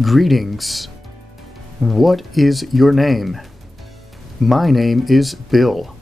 Greetings. What is your name? My name is Bill.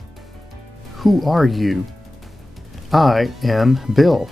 Who are you? I am Bill.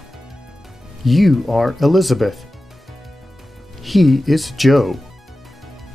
You are Elizabeth. He is Joe.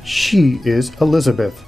She is Elizabeth.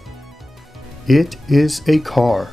It is a car.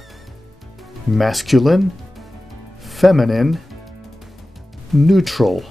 Masculine, feminine, neutral.